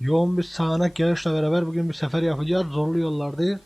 Yoğun bir sağanak yağışla beraber bugün bir sefer yapacağız. Zorlu yollardayız.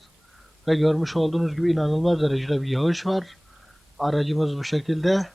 Ve görmüş olduğunuz gibi inanılmaz derecede bir yağış var. Aracımız bu şekilde.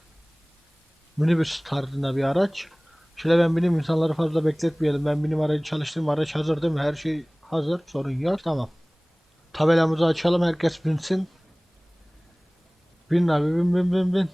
Minibüs tarzında bir araç. Şöyle ben bineyim insanları fazla bekletmeyelim. Ben benim aracı çalıştım. Araç hazır değil mi? Her şey hazır. Sorun yok. Tamam. Tabelamızı açalım. Herkes binsin. Bin abi bin bin bin bin.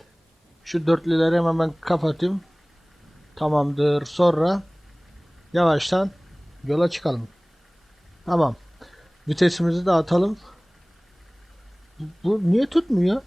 Şu dörtlüleri hemen ben kapatayım. Tamamdır. Sonra yavaştan yola çıkalım. Tamam. Vitesimizi de atalım. Bu, bu niye tutmuyor?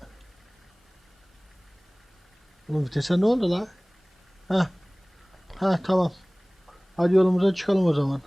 Oğlum vitese ne oldu la? Ha. Ha tamam. Hadi yolumuza çıkalım o zaman.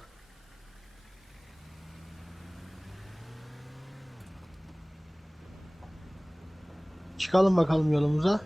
Çıkalım bakalım yolumuza.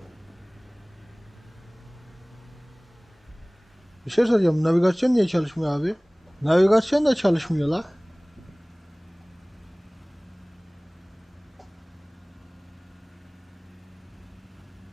Bir şey soracağım. Navigasyon niye çalışmıyor abi? Navigasyon da çalışmıyor la.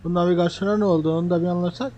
Bu navigasyona ne oldu? Onu da bir anlasak.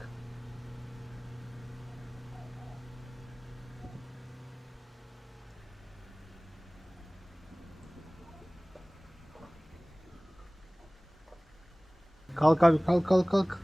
Kalk abi kalk kalk kalk.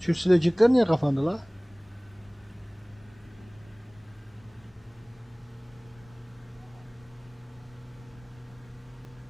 Şu silecekler niye kapandı la?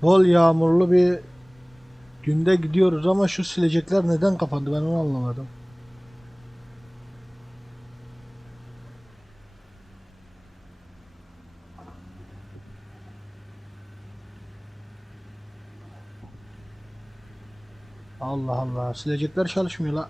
Bol yağmurlu bir günde gidiyoruz ama şu silecekler neden kapandı ben onu anlamadım. Allah Allah silecekler çalışmıyor la.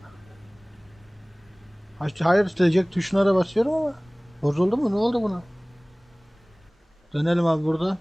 Hayır, silecek tuşuna da basıyorum ama bozuldu mu ne oldu buna? Dönelim abi burada.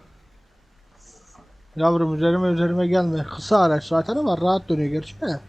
Yavrum üzerime üzerime gelme. Kısa araç zaten ama rahat dönüyor gerçi de.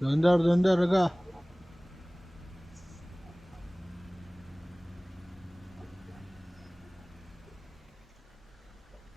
Dönder dönder aga.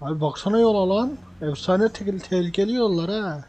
Abi baksana yola lan. Efsane tehlikeli, tehlikeli yollar ha.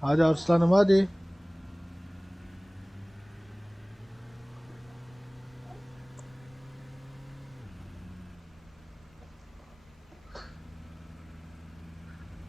Hadi aslanım hadi.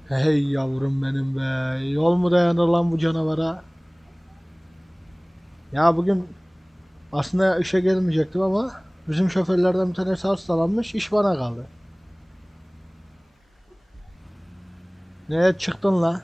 Hey yavrum benim be. Yol mu dayanır lan bu canavara? Ya bugün aslında işe gelmeyecektim ama bizim şoförlerden bir tanesi hastalanmış. iş bana kaldı. Neye çıktın la?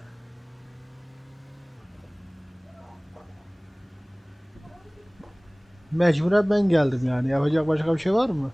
Mecburen ben geldim yani. Yapacak başka bir şey var mı?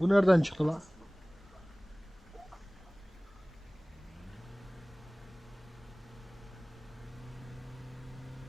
Bu nereden çıktı lan?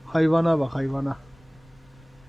Hayvana bak hayvana.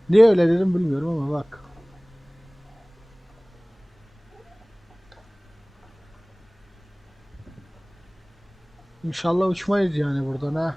Niye öyle dedim bilmiyorum ama bak. İnşallah uçmayız yani buradan ha.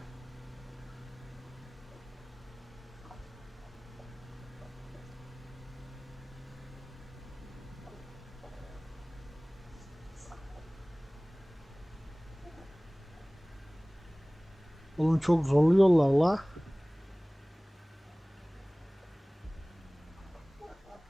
Oğlum çok zorlu yollar la.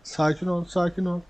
Sakin ol, sakin ol.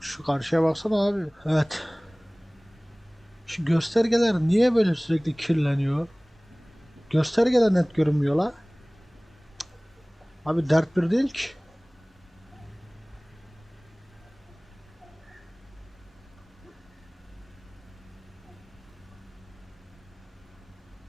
Şu karşıya baksana abi. Evet. Şu göstergeler niye böyle sürekli kirleniyor? Göstergeler net görünmüyor la. Abi dert bir değil ki.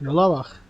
Yola bak.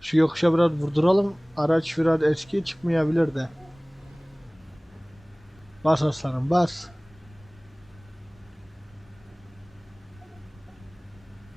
Şu yokuşa biraz vurduralım. Araç biraz eski çıkmayabilir de. Bas aslanım bas.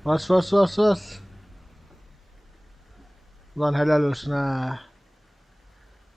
Bas bas bas bas. Ulan helal olsun ha.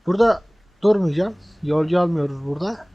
Burada durmayacağım. Yolcu almıyoruz burada.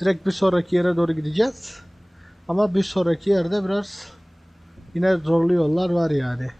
direkt bir sonraki yere doğru gideceğiz. Ama bir sonraki yerde biraz yine zorlu yollar var yani.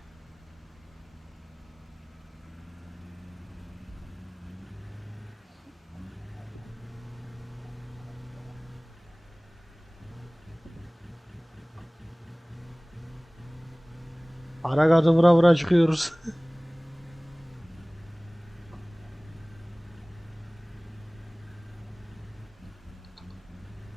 Ara gazı vura vura çıkıyoruz.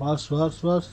Bas bas bas.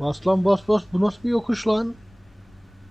Bas lan bas bas. Bu nasıl bir yokuş lan?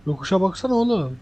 Yokuşa baksana oğlum.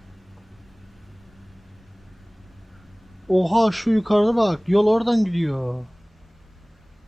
Oha şu yukarıda bak. Yol oradan gidiyor.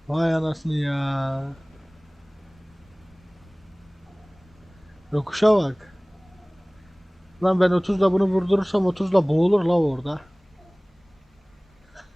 Vay anasını ya. Yokuşa bak. Lan ben 30'la bunu vurdurursam 30'la boğulur la orada.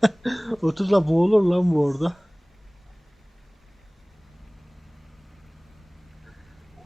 30'la boğulur lan bu orada.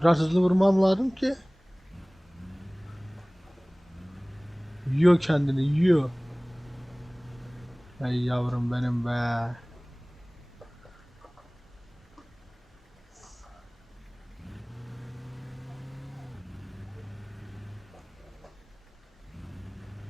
Biraz hızlı vurmam lazım ki. Yiyor kendini yiyor. Ey yavrum benim be.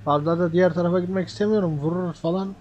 Fazla da diğer tarafa gitmek istemiyorum. Vururuz falan.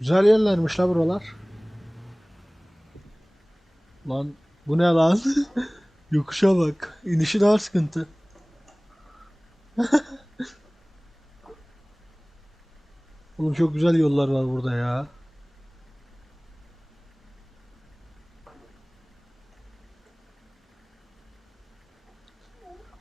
Güzel yerlermiş la buralar. Lan bu ne lan? Yokuşa bak. İnişi daha sıkıntı. Oğlum çok güzel yollar var burada ya.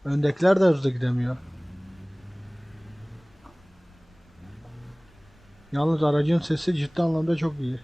Öndekiler de hızlı gidemiyor. Yalnız aracın sesi ciddi anlamda çok iyi.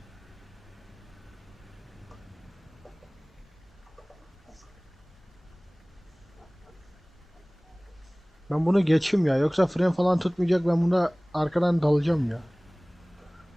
Ben bunu geçim ya. Yoksa fren falan tutmayacak. Ben buna arkadan dalacağım ya.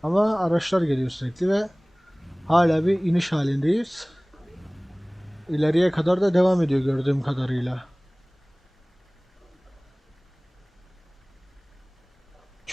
Ama araçlar geliyor sürekli ve hala bir iniş halindeyiz. İleriye kadar da devam ediyor gördüğüm kadarıyla.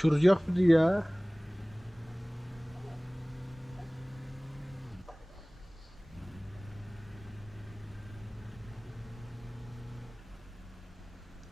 Çuracak mıydı ya?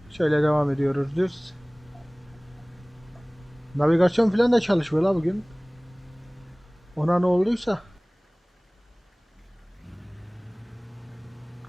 Şöyle devam ediyoruz düz. Navigasyon falan da çalışmıyor la bugün. Ona ne olduysa.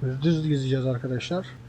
Düz düz gideceğiz arkadaşlar.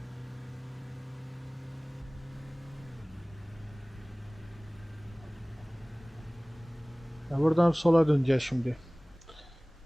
Ya buradan sola döneceğiz şimdi.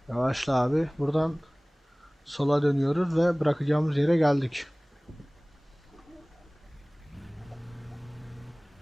Yavaşla abi. Buradan sola dönüyoruz ve bırakacağımız yere geldik.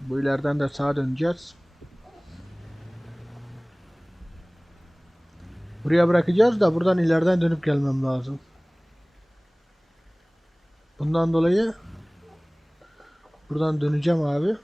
Bu ileriden de sağa döneceğiz. Buraya bırakacağız da buradan ileriden dönüp gelmem lazım. Bundan dolayı buradan döneceğim abi.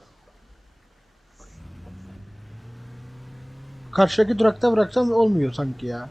Karşıdaki durakta bıraksam olmuyor sanki ya.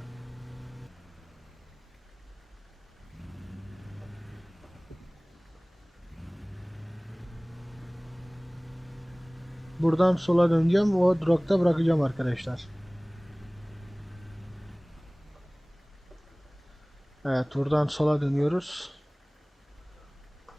Buradan sola döneceğim. O durakta bırakacağım arkadaşlar. Evet buradan sola dönüyoruz.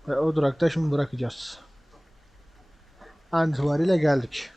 Ve o durakta şimdi bırakacağız. An geldik.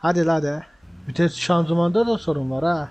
Hadi la de. Vites şanzımanda da sorun var ha.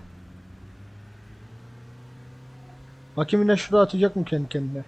Bakayım yine şurada atacak mı kendi kendine.